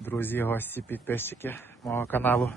Друзі, гості, підписчики мого каналу.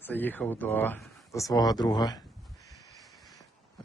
Заїхав до, до свого друга,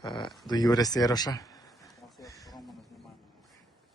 е, до Юри Сироша,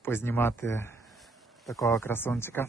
познімати такого красунчика.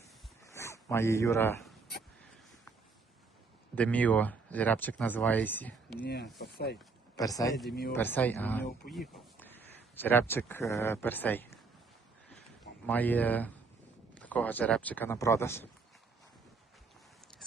Має Юра Деміо, жеребчик називається. Ні, Персей. Персей? Деміо, Персей, ага. Поїхав. Жеребчик е, Персей. Має такого жеребчика на продаж.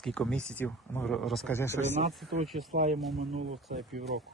Скільки місяців? Ну, ро- розкажи щось. 13 числа йому минуло це півроку.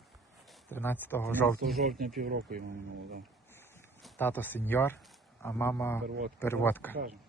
13 13 жовтня. жовтня півроку йому минуло, так. Тато сеньор, а мама Первотка. первотка. Покажемо.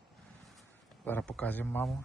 Зараз покажемо маму.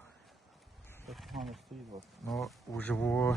Так погано стоїть вас. Ну, уживу,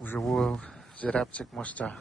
уживу жеребчик моща.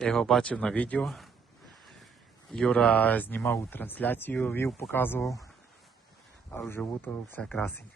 Я його бачив на відео. Юра знімав трансляцію, вів, показував. А вживу то все красень.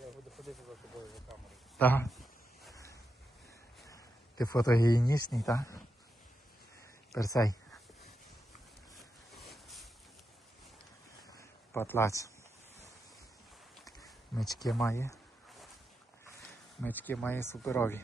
Я буду ходити за тобою за камерою. Так. Ти фотогенічний, так? Персей. Патлач. Мечки має. Мечки має суперові.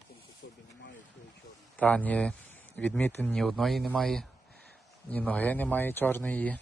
По собі немає, чорне. Та ні відмітин ні одної немає, ні ноги немає чорної,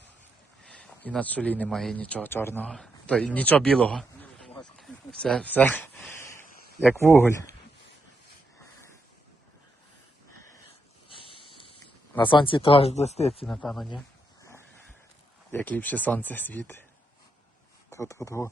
і на чолі немає нічого чорного. Тобто нічого білого. Все, все як вуголь. На сонці то аж блиститься, напевно, ні? Як ліпше сонце світить. Тут-тут-тут.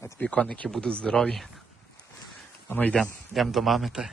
А тобі коники будуть здорові. А ну йдемо, йдемо до мами Персей.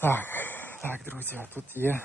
Так, так, друзі, а тут є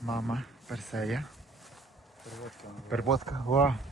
мама Персея. Первотка. вона. Перботка. О.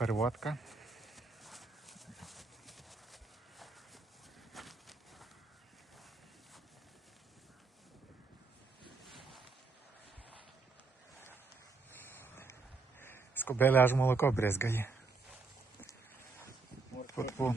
Переводка. З кобили аж молоко бризгає. Бризкає.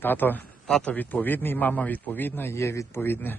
Тато, тато відповідний, мама відповідна, є відповідне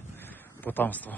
потомство.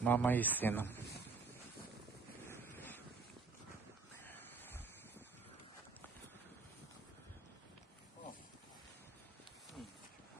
Мама із сином.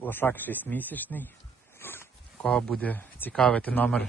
Лошак 6-місячний. Кого буде цікавити номер?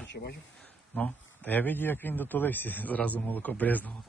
Ну, та я видів, як він дотулився, зразу молоко бризнуло.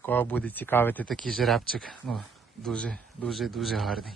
Кого буде цікавити такий жеребчик, ну, дуже, дуже, дуже гарний.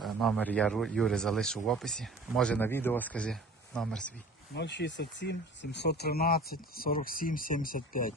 Е, Номер я Юри залишу в описі. Може на відео скажи номер свій. 067 713 47 75.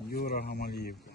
Юра Гамаліївка.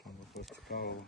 Щоб когось цікавило.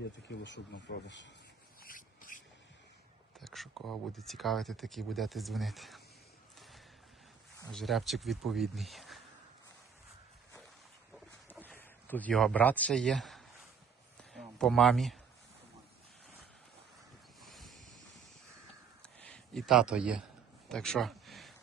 Є такий лошук на продаж. Так що кого буде цікавити, такий будете дзвонити. Жеребчик відповідний. Тут його брат ще є по мамі. І тато є. Так що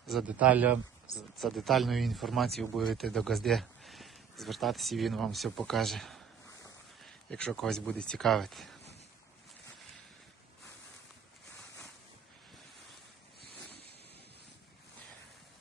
за, деталя, за детальною інформацією будете до газди звертатися, він вам все покаже, якщо когось буде цікавити.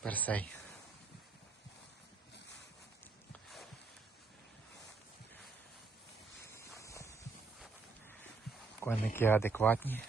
Персей. Конники адекватні.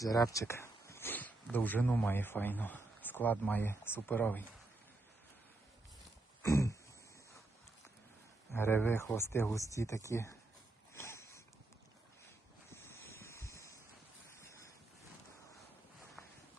Жеребчик довжину має файну, склад має суперовий. Гриви, хвости густі такі.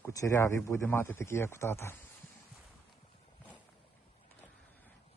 Кучерявий буде мати такий, як у тата.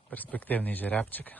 Перспективний жеребчик.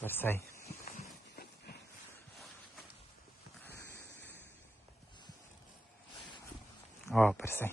Персей. О, персей.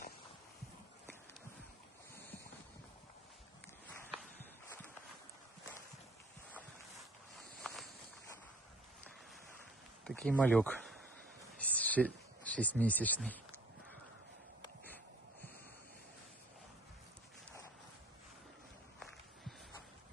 Такий малюк.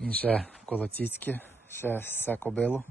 Він ще колоціцьке, ще все кобило.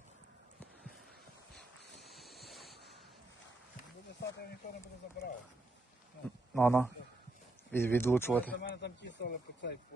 Буде стати, ніхто не буде забирав. Ну. Від, відлучувати. За мене там ті стали по цей по,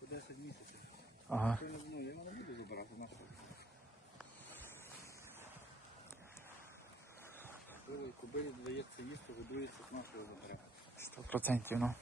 по 10 місяців. Ага. Я не я не буду забирати. нахуй. Кобилі, дається їсти, годується, нахуй забере. Сто процентів, ну.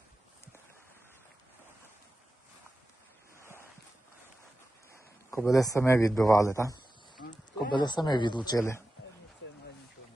Кобили саме відбивали, так? Кобили саме відлучили. Це навіть нічого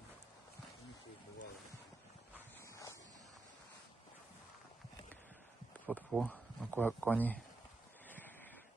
не нічого бувало. Фу-фу. Ну, ко- коні.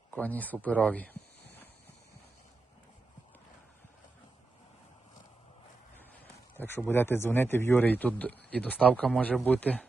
Коні суперові. Так що будете дзвонити в Юри і тут і доставка може бути.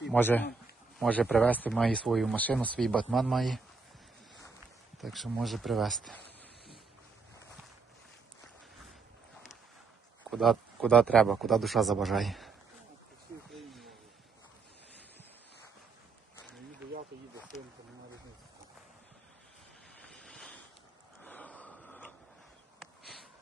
Може, може привезти, має свою машину, свій батман має. Так що може привезти. Куди, куди треба, куди душа забажає. По всій Україні можу. То їде син, то немає різниці.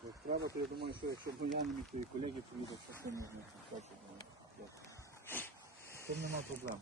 Як треба, то я думаю, що якщо б я не міг, то і колеги поїдуть, що син не. Це нема проблем.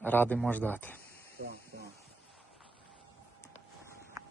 Ради може дати. Так, так.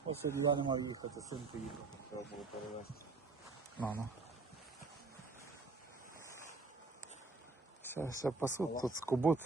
Ось сьогодні я не мав їхати, син поїхав, треба було перевезти. Ну, ну. Все, все пасуть, тут скубут.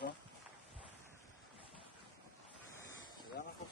Я накопаю, зараз виконаю.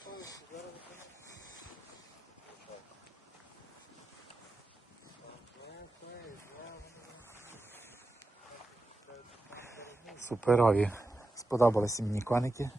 Суперові. Сподобалися мені коники.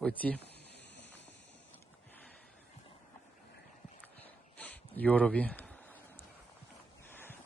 Оці. Юрові.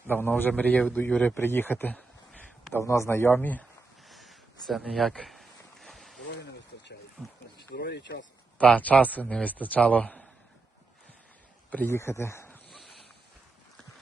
Давно вже мріяв до Юри приїхати. Давно знайомі. Все ніяк. Дороги не вистачає. Дороги і часу. Та часу не вистачало приїхати.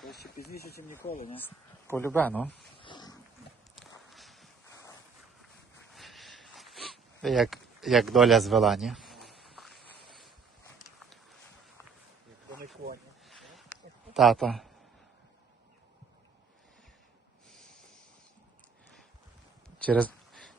Це ще пізніше, ніж ніколи, не? Полюбе, ну. Як, як доля звела, ні? Не коні. Тата. Через,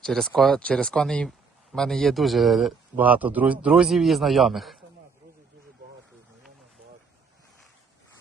через, через коней в мене є дуже багато друз- друзів і знайомих. Друзів дуже багато, і знайомих багато.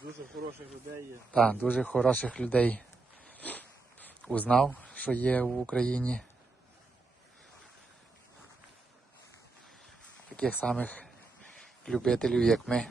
Дуже хороших людей є. Так, дуже хороших людей узнав, що є в Україні. Таких самих любителів, як ми.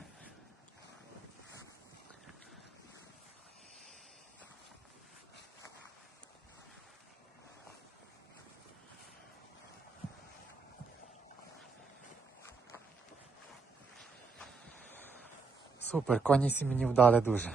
Супер, коні сі мені вдали дуже.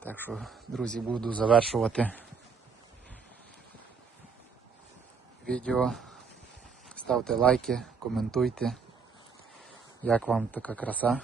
Так що, друзі, буду завершувати відео. Ставте лайки, коментуйте, як вам така краса.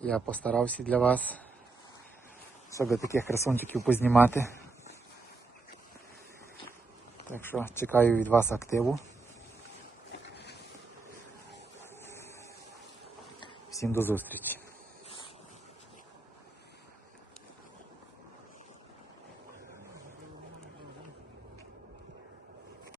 Я постарався для вас собі таких красунчиків познімати. Так що чекаю від вас активу. Всім до зустрічі.